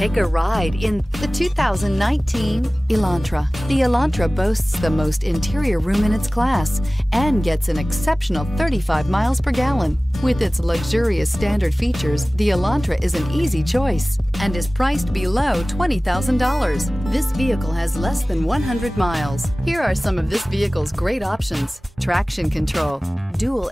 Take a ride in the 2019 Elantra. The Elantra boasts the most interior room in its class and gets an exceptional 35 miles per gallon. With its luxurious standard features, the Elantra is an easy choice and is priced below $20,000. This vehicle has less than 100 miles. Here are some of this vehicle's great options. Traction control, dual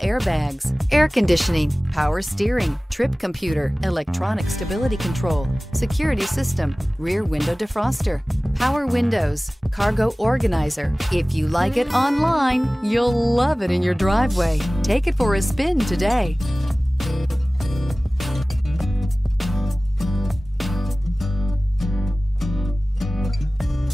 airbags, air conditioning, power steering, trip computer, electronic stability control, security system, rear window defroster, power windows, cargo organizer. If you like it online, you'll love it in your driveway. Take it for a spin today.